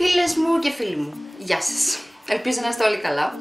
Φίλες μου και φίλοι μου, γεια σας. Ελπίζω να είστε όλοι καλά.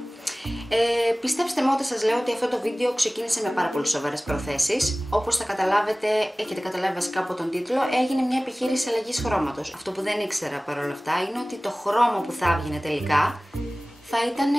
Ε, πιστέψτε με όταν σας λέω ότι αυτό το βίντεο ξεκίνησε με πάρα πολύ σοβαρές προθέσεις. Όπως θα καταλάβετε, έχετε καταλάβει βασικά από τον τίτλο, έγινε μια επιχείρηση αλλαγής χρώματος. Αυτό που δεν ήξερα παρόλα αυτά είναι ότι το χρώμα που θα έβγαινε τελικά θα ήταν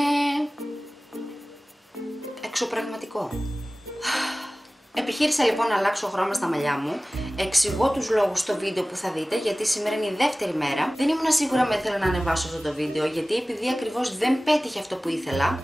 εξωπραγματικό. Επιχείρησα λοιπόν να αλλάξω χρώμα στα μαλλιά μου. Εξηγώ τους λόγους στο βίντεο που θα δείτε, γιατί σήμερα είναι η δεύτερη μέρα. Δεν ήμουν σίγουρα με ήθελα να ανεβάσω αυτό το βίντεο, γιατί επειδή ακριβώς δεν πέτυχε αυτό που ήθελα,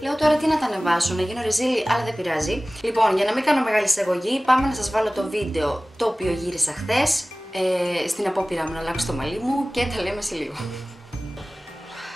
λέω τώρα τι να τα ανεβάσω, να γίνω ρεζίλη, αλλά δεν πειράζει. Λοιπόν, για να μην κάνω μεγάλη εισαγωγή, πάμε να σας βάλω το βίντεο το οποίο γύρισα χθες, ε, στην απόπειρά μου να αλλάξω το μαλλί μου και τα λέμε σε λίγο.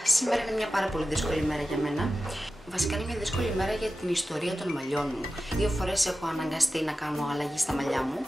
Σήμερα είναι μια πάρα πολύ δύσκολη μέρα για μένα. Βασικά είναι μια δύσκολη μέρα για την ιστορία των μαλλιών μου. Δύο φορές έχω αναγκαστεί να κάνω αλλαγή στα μαλλιά μου.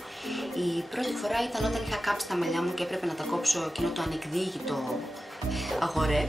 Η πρώτη φορά ήταν όταν είχα κάψει τα μαλλιά μου και έπρεπε να τα κόψω εκείνο το ανεκδίγητο αγορέ.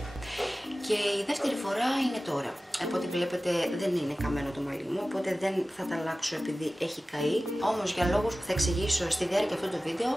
Και η δεύτερη φορά είναι τώρα. Από ό,τι βλέπετε δεν είναι καμένο το μαλλί μου, οπότε δεν θα τα αλλάξω επειδή έχει καεί. Όμως για λόγους που θα εξηγήσω στη διάρκεια αυτού του βίντεο,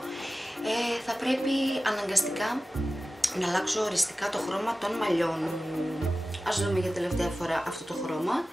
ε, θα πρέπει αναγκαστικά να αλλάξω οριστικά το χρώμα των μαλλιών μου. Ας δούμε για τελευταία φορά αυτό το χρώμα.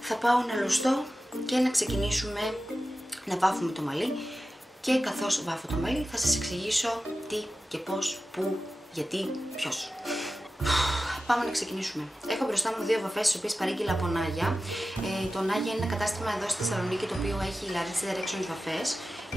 Θα πάω να λουστώ και να ξεκινήσουμε να βάφουμε το μαλλί και καθώς βάφω το μαλλί θα σας εξηγήσω τι και πώς, πού, γιατί, ποιος. Πάμε να ξεκινήσουμε. Έχω μπροστά μου δύο βαφές, τις οποίες παρήγγειλα από Νάγια. Ε, το Νάγια είναι ένα κατάστημα εδώ στη Θεσσαλονίκη το οποίο έχει Larissa Direction βαφές.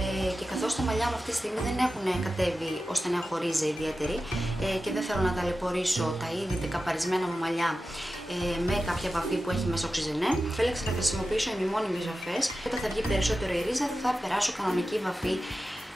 Ε, και καθώς τα μαλλιά μου αυτή τη στιγμή δεν έχουν κατέβει ώστε να χωρίζει ιδιαίτερη ε, και δεν θέλω να ταλαιπωρήσω τα ήδη δεκαπαρισμένα μου μαλλιά ε, με κάποια βαφή που έχει μέσα οξυζενέ, Φέλεξα να χρησιμοποιήσω ημιμόνιμες βαφές. Όταν θα βγει περισσότερο η ρίζα, θα περάσω κανονική βαφή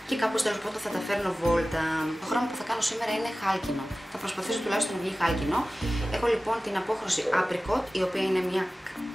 και κάπως τέλος πάντων θα τα φέρνω βόλτα. Το χρώμα που θα κάνω σήμερα είναι χάλκινο. Θα προσπαθήσω τουλάχιστον να βγει χάλκινο. Έχω λοιπόν την απόχρωση apricot, η οποία είναι μια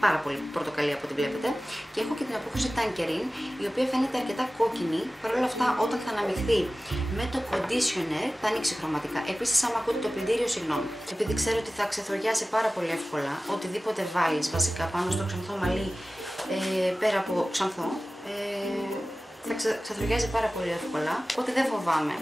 πάρα πολύ πορτοκαλί από ό,τι βλέπετε. Και έχω και την απόχρωση tangerine, η οποία φαίνεται αρκετά κόκκινη. Παρ' όλα αυτά, όταν θα αναμειχθεί με το conditioner, θα ανοίξει χρωματικά. Επίσης, άμα ακούτε το πλυντήριο, συγγνώμη. Επειδή ξέρω ότι θα ξεθοριάσει πάρα πολύ εύκολα, οτιδήποτε βάλεις βασικά πάνω στο ξανθό μαλλί, ε, πέρα από ξανθό, ε, θα ξε, ξεθροριάζει πάρα πολύ εύκολα, οπότε δεν φοβάμαι.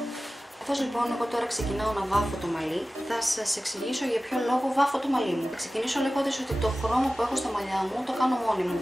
Καθώς λοιπόν εγώ τώρα ξεκινάω να βάφω το μαλλί, θα σας εξηγήσω για ποιο λόγο βάφω το μαλλί μου. Θα ξεκινήσω λέγοντας ότι το χρώμα που έχω στα μαλλιά μου το κάνω μόνη μου.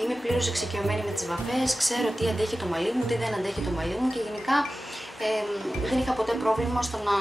Είμαι πλήρως εξοικειωμένη με τις βαφές, ξέρω τι αντέχει το μαλλί μου, τι δεν αντέχει το μαλλί μου και γενικά ε, δεν είχα ποτέ πρόβλημα στο να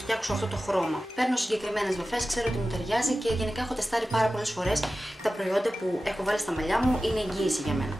φτιάξω αυτό το χρώμα. Παίρνω συγκεκριμένες βαφέ, ξέρω ότι μου ταιριάζει και γενικά έχω τεστάρει πάρα πολλές φορές τα προϊόντα που έχω βάλει στα μαλλιά μου είναι εγγύηση για μένα.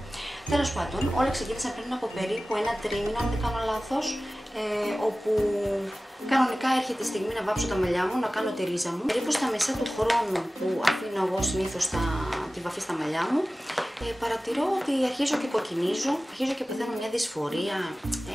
Τέλος πάντων, όλα ξεκίνησαν πριν από περίπου ένα τρίμηνο, αν δεν κάνω λάθος, ε, όπου κανονικά έρχεται η στιγμή να βάψω τα μαλλιά μου, να κάνω τη ρίζα μου. Περίπου στα μισά του χρόνου που αφήνω εγώ συνήθως τη βαφή στα μαλλιά μου, ε, παρατηρώ ότι αρχίζω και κοκκινίζω, αρχίζω και πεθαίνω μια δυσφορία,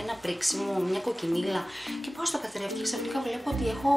ένα πρίξιμο, μια κοκκινίλα και πάω στο καθρέφτη και ξαφνικά βλέπω ότι έχω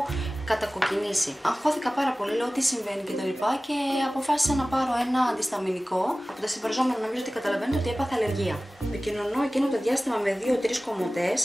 κατακοκκινήσει. Αγχώθηκα πάρα πολύ, λέω τι συμβαίνει και τα λοιπά και αποφάσισα να πάρω ένα αντισταμινικό. Από τα συμπερζόμενα νομίζω ότι καταλαβαίνετε ότι έπαθα αλλεργία. Επικοινωνώ εκείνο το διάστημα με δύο-τρεις κομμωτές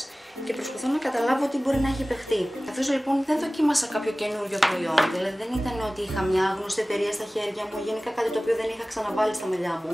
και προσπαθώ να καταλάβω τι μπορεί να έχει παιχτεί. Καθώ λοιπόν δεν δοκίμασα κάποιο καινούριο προϊόν, δηλαδή δεν ήταν ότι είχα μια γνωστή εταιρεία στα χέρια μου, γενικά κάτι το οποίο δεν είχα ξαναβάλει στα μαλλιά μου,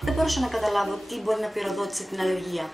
δεν μπορούσα να καταλάβω τι μπορεί να πυροδότησε την αλλεργία.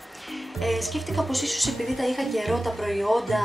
Ε, σκέφτηκα πως ίσως επειδή τα είχα καιρό τα προϊόντα,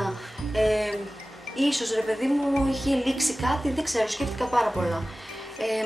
ε, ίσως ρε παιδί μου είχε λήξει κάτι, δεν ξέρω, σκέφτηκα πάρα πολλά. Ε,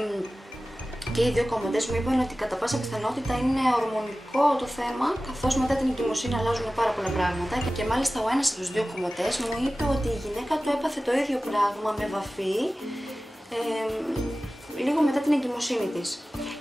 και οι δύο κομμωτές μου είπαν ότι κατά πάσα πιθανότητα είναι ορμονικό το θέμα, καθώς μετά την εγκυμοσύνη αλλάζουν πάρα πολλά πράγματα. Και μάλιστα ο ένας από του δύο κομμωτές μου είπε ότι η γυναίκα του έπαθε το ίδιο πράγμα με βαφή ε, λίγο μετά την εγκυμοσύνη της.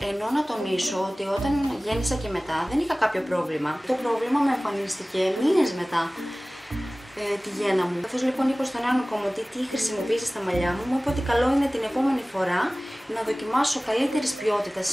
Ενώ να τονίσω ότι όταν γέννησα και μετά δεν είχα κάποιο πρόβλημα. Το πρόβλημα με εμφανίστηκε μήνες μετά ε, τη γέννα μου. Καθώς λοιπόν είπα στον άλλο κομμωτή τι χρησιμοποίησε στα μαλλιά μου, μου είπε ότι καλό είναι την επόμενη φορά να δοκιμάσω καλύτερης ποιότητας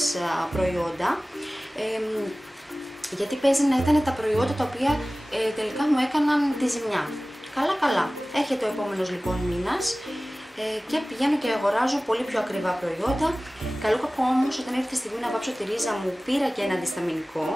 προϊόντα. Ε, γιατί παίζει να ήταν τα προϊόντα τα οποία ε, τελικά μου έκαναν τη ζημιά. Καλά καλά. Έρχεται ο επόμενος λοιπόν μήνας ε, και πηγαίνω και αγοράζω πολύ πιο ακριβά προϊόντα. Καλό κακό όμως όταν έρθει η στιγμή να βάψω τη ρίζα μου πήρα και ένα αντισταμινικό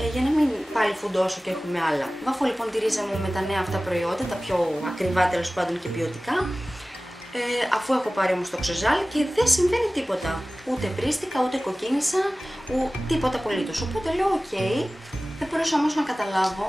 ε, για να μην πάλι φουντώσω και έχουμε άλλα. Βάφω λοιπόν τη ρίζα μου με τα νέα αυτά προϊόντα, τα πιο ακριβά τέλος πάντων και ποιοτικά ε, αφού έχω πάρει όμως το Xozal και δεν συμβαίνει τίποτα. Ούτε πρήστηκα, ούτε κοκκίνησα, ούτε τίποτα απολύτως. Οπότε λέω, οκ, δεν μπορούσα όμως να καταλάβω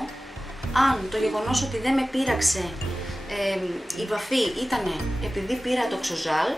αν το γεγονός ότι δεν με πείραξε Ε, η βαφή ήταν επειδή πήρα το ξοζάλ,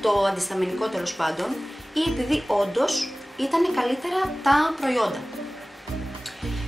το αντισταμινικό τέλος πάντων, ή επειδή όντως ήταν καλύτερα τα προϊόντα.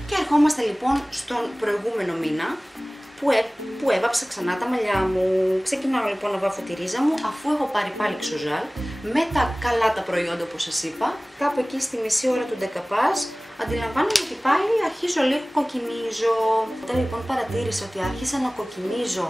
Και ερχόμαστε λοιπόν στον προηγούμενο μήνα που, έ, που έβαψα ξανά τα μαλλιά μου. Ξεκινάω λοιπόν να βάφω τη ρίζα μου αφού έχω πάρει πάλι ξοζάλ με τα καλά τα προϊόντα όπως σας είπα. Κάπου εκεί στη μισή ώρα του δεκαπάς αντιλαμβάνομαι ότι πάλι αρχίζω λίγο κοκκινίζω. Όταν λοιπόν παρατήρησα ότι άρχισα να κοκκινίζω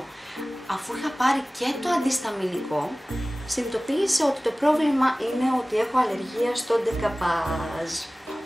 αφού είχα πάρει και το αντισταμινικό, συνειδητοποίησα ότι το πρόβλημα είναι ότι έχω αλλεργία στο δεκαπάζ.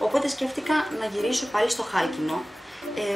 Οπότε σκέφτηκα να γυρίσω πάλι στο χάλκινο, ε,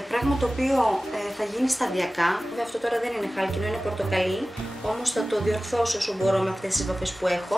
πράγμα το οποίο ε, θα γίνει σταδιακά. Βέβαια αυτό τώρα δεν είναι χάλκινο, είναι πορτοκαλί, όμως θα το διορθώσω όσο μπορώ με αυτές τις βαφές που έχω.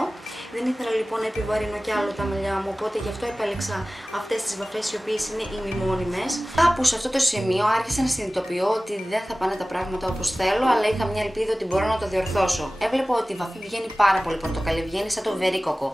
Δεν ήθελα λοιπόν να επιβαρύνω κι άλλο τα μαλλιά μου, οπότε γι' αυτό επέλεξα αυτές τις βαφές οι οποίες είναι ημιμόνιμες. Κάπου σε αυτό το σημείο άρχισα να συνειδητοποιώ ότι δεν θα πάνε τα πράγματα όπως θέλω, αλλά είχα μια ελπίδα ότι μπορώ να το διορθώσω. Έβλεπα ότι η βαφή βγαίνει πάρα πολύ πορτοκαλί, βγαίνει σαν το βερίκοκο.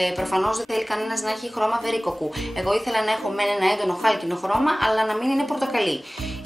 Ε, Προφανώς δεν θέλει κανένας να έχει χρώμα βερίκοκου. Εγώ ήθελα να έχω με ένα έντονο χάλκινο χρώμα, αλλά να μην είναι πορτοκαλί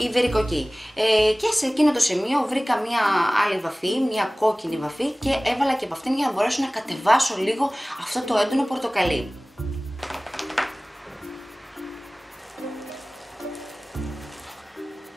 ή βερικοκή. Ε, και σε εκείνο το σημείο βρήκα μια άλλη βαφή, μια κόκκινη βαφή και έβαλα και από αυτήν για να μπορέσω να κατεβάσω λίγο αυτό το έντονο πορτοκαλί.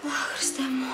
Αχ, Χριστέ μου.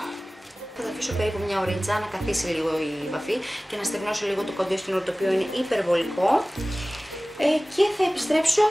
Θα τα αφήσω περίπου μια ωρίτσα να καθίσει λίγο η βαφή και να στεγνώσω λίγο το κοντίστινο το οποίο είναι υπερβολικό. Ε, και θα επιστρέψω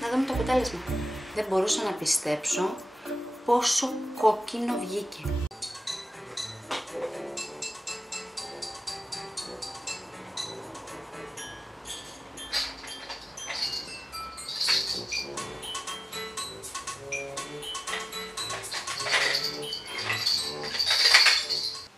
να δούμε το αποτέλεσμα. Δεν μπορούσα να πιστέψω πόσο κόκκινο βγήκε.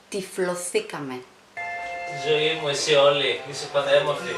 Τυφλωθήκαμε. Ζωή μου, εσύ όλη, είσαι πανέμορφη.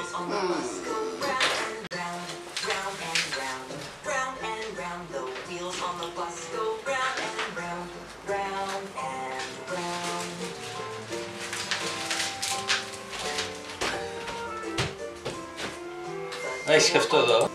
Έχεις και αυτό εδώ.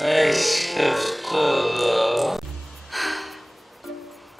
Έχεις και αυτό εδώ.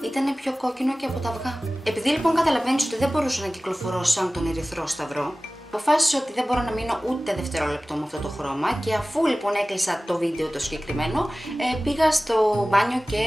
Ήταν πιο κόκκινο και από τα αυγά. Επειδή λοιπόν καταλαβαίνεις ότι δεν μπορούσα να κυκλοφορώ σαν τον ερυθρό σταυρό, αποφάσισα ότι δεν μπορώ να μείνω ούτε δευτερόλεπτο με αυτό το χρώμα και αφού λοιπόν έκλεισα το βίντεο το συγκεκριμένο, ε, πήγα στο μπάνιο και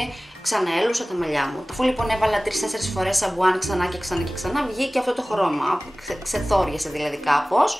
ξαναέλουσα τα μαλλιά μου. Αφού λοιπόν έβαλα 3-4 φορές σαμπουάν ξανά και ξανά και ξανά, βγήκε αυτό το χρώμα. Ξε, ξεθόριασε δηλαδή κάπως.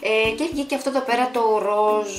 Ε, και βγήκε αυτό εδώ πέρα το ροζ,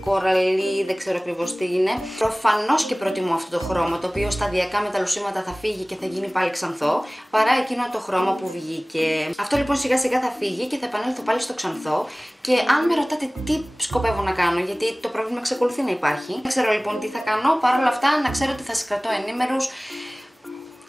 κοραλί, δεν ξέρω ακριβώς τι είναι. Προφανώς και προτιμώ αυτό το χρώμα, το οποίο σταδιακά με τα λουσίματα θα φύγει και θα γίνει πάλι ξανθό, παρά εκείνο το χρώμα που βγήκε. Αυτό λοιπόν σιγά σιγά θα φύγει και θα επανέλθω πάλι στο ξανθό. Και αν με ρωτάτε τι σκοπεύω να κάνω, γιατί το πρόβλημα εξακολουθεί να υπάρχει, δεν ξέρω λοιπόν τι θα κάνω, παρόλα αυτά να ξέρω ότι θα σα κρατώ ενήμερους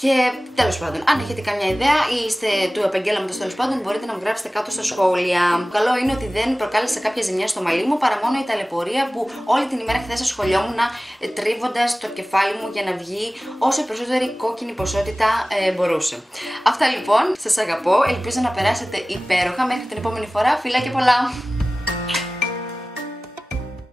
και τέλος πάντων, αν έχετε καμιά ιδέα ή είστε του επαγγέλματος τέλος πάντων, μπορείτε να μου γράψετε κάτω στα σχόλια. Το καλό είναι ότι δεν προκάλεσε κάποια ζημιά στο μαλλί μου παρά μόνο η ταλαιπωρία που όλη την ημέρα χθες ασχολιόμουν ε, τρίβοντας το κεφάλι μου για να βγει όσο περισσότερη κόκκινη ποσότητα ε, μπορούσε. Αυτά λοιπόν, σας αγαπώ. Ελπίζω να περάσετε υπέροχα μέχρι την επόμενη φορά. Φιλά και πολλά!